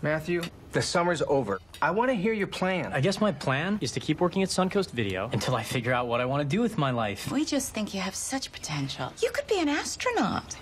Matthew, the summer's over. I want to hear your plan. I guess my plan is to keep working at Suncoast Video until I figure out what I want to do with my life. We just think you have such potential. You could be an astronaut.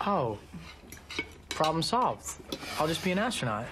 Oh, problem solved. I'll just be an astronaut.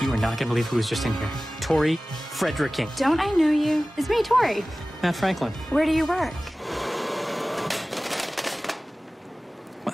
You are not gonna believe who was just in here. Tori Frederking. Don't I know you? It's me, Tori. Matt Franklin. Where do you work?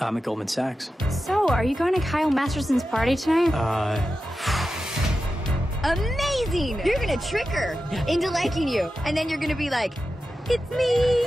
I'm at Goldman Sachs. So, are you going to Kyle Masterson's party tonight? Uh, Amazing! You're gonna trick her into liking you, and then you're gonna be like, it's me!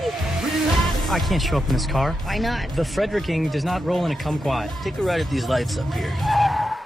I can't show up in this car. Why not? The Frederking does not roll in a kumquat. Take a ride at these lights up here.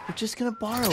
We're just gonna borrow it.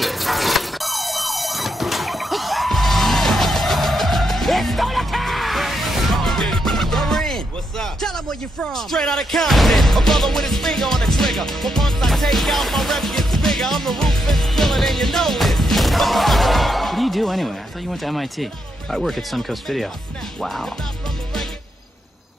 It's gonna Doreen! What's up? Tell him where you're from! Straight out of Compton, a brother with his finger on the trigger. Anyway? I thought you went to MIT. I work at Suncoast Video. Wow.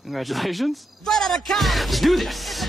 Congratulations. Right out of Compton! Let's do this.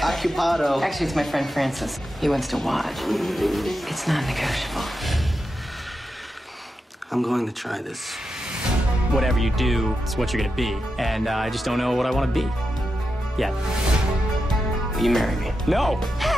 Occupado. Actually, it's my friend Francis. He wants to watch. It's not negotiable. I'm going to try this. Whatever you do, it's what you're gonna be. And uh, I just don't know what I want to be. Yet. Will you marry me? No!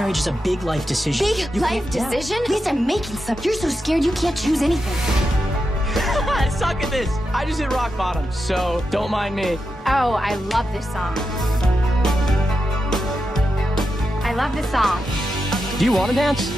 Hell yeah! Marriage is a big life decision. Big You life can't- yeah. decision? At least I'm making some. You're so scared you can't choose anything. I suck at this. I just hit rock bottom, so don't mind me. Oh, I love this song. I love this song. Do you want to dance?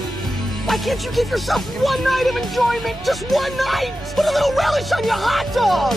Why can't you give yourself one night of enjoyment? Just one night! Put a little relish on your hot dog!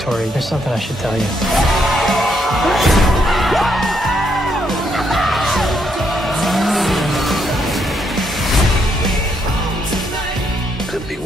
Tori, there's something I should tell you.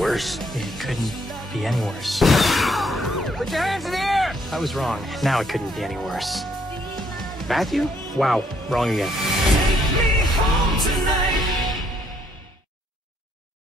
Worse. It couldn't be any worse. Put your hands in the air! I was wrong. Now it couldn't be any worse. Matthew? Wow, wrong again.